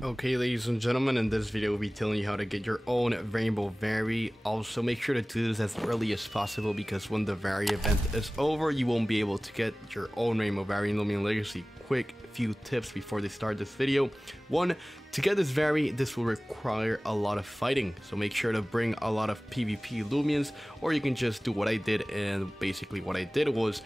Okay ladies and gentlemen, in this video we'll be telling you how to get your own Rainbow Vari. Also make sure to do this as early as possible because when the Vari event is over, you won't be able to get your own Rainbow Vari in Loomian Legacy. Quick few tips before they start this video. One, to get this Vari, this will require a lot of fighting, so make sure to bring a lot of PvP Loomians, or you can just do what I did, and basically what I did was,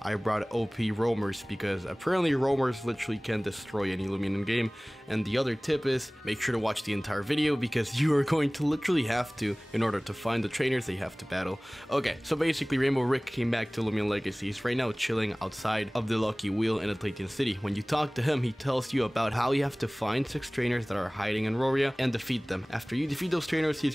I brought OP Roamers, because apparently Roamers literally can destroy any Loomian in game, and the other tip is, make sure to watch the entire video, because you are going to literally have to, in order to find the trainers they have to battle. Okay, so basically Rainbow Rick came back to Loomian Legacy, he's right now chilling outside of the Lucky Wheel in Atlantean City. When you talk to him, he tells you about how you have to find six trainers that are hiding in Roria and defeat them. After you defeat those trainers, he's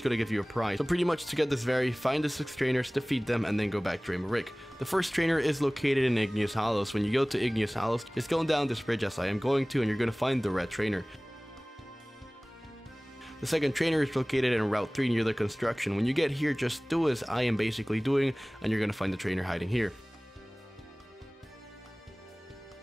going to give you a prize. So pretty much to get this Vari, find the six trainers, defeat them, and then go back to Rainbow Rick. The first trainer is located in Igneous Hollows. When you go to Igneous Hollows, just go down this bridge as I am going to, and you're going to find the red trainer. The second trainer is located in Route 3 near the construction. When you get here, just do as I am basically doing, and you're going to find the trainer hiding here.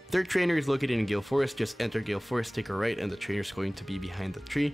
Third trainer is located in Gale Forest, just enter Gale Forest, take a right, and the trainer is going to be behind the tree.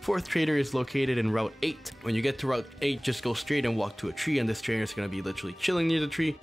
Fourth trainer is located in Route 8. When you get to Route 8, just go straight and walk to a tree, and this trainer is going to be literally chilling near the tree.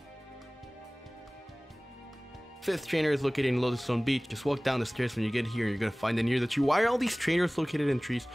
Fifth trainer is located in Lodestone Beach. Just walk down the stairs when you get here, and you're going to find it near the tree. Why are all these trainers located in trees?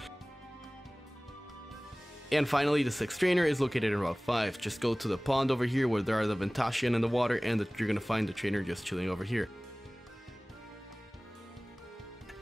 And finally, the sixth trainer is located in Route 5. Just go to the pond over here where there are the Ventasian in the water and the, you're gonna find the trainer just chilling over here.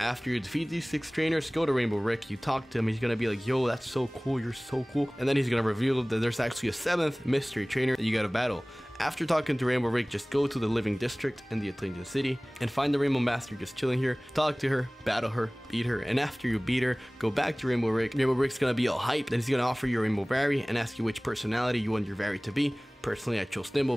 After you defeat these six trainers, go to Rainbow Rick, you talk to him, he's gonna be like, yo, that's so cool, you're so cool. And then he's gonna reveal that there's actually a seventh mystery trainer that you gotta battle. After talking to Rainbow Rick, just go to the Living District in the Atlantean City and find the Rainbow Master just chilling here. Talk to her, battle her, beat her, and after you beat her, go back to Rainbow Rick. Rainbow Rick's gonna be all hyped, then he's gonna offer you a Rainbow Vari and ask you which personality you want your Vari to be. Personally, I chose Nimble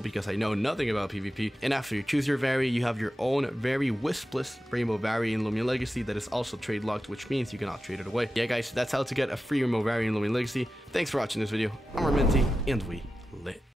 because I know nothing about PvP. And after you choose your Vari, you have your own very wispless Rainbow Vari in Loomian Legacy that is also trade locked, which means you cannot trade it away. Yeah, guys, that's how to get a free Rainbow Vari in Loomian Legacy. Thanks for watching this video. I'm Armenti, and we lit.